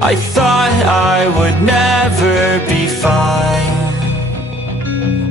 I thought I would never be fine.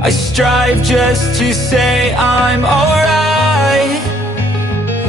I strive just to say I'm alright.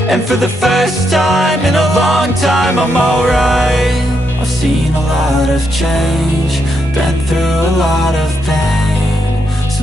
And for the first time in a long time I'm alright. I've seen a lot of change Been through a lot of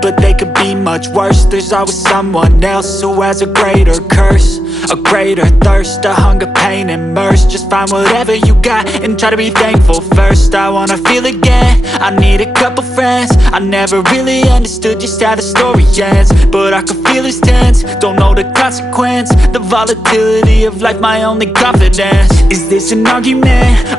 but they could be much worse. There's always someone else who has a greater curse A greater thirst, a hunger, pain, and mercy. Just find whatever you got and try to be thankful first. I wanna feel again, I need a couple friends. I never really understood just how the story ends But I can feel it's tense, don't know the consequence The volatility of life, my only confidence. Is this an argument,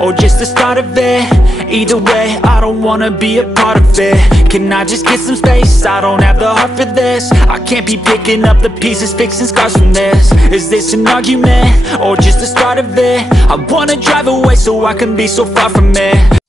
or just the start of it? Either way, I don't wanna be a part of it. Can I just get some space? I don't have the heart for this I can't be picking up the pieces, fixing scars from this Is this an argument? Or just the start of it? I wanna drive away so I can be so far from it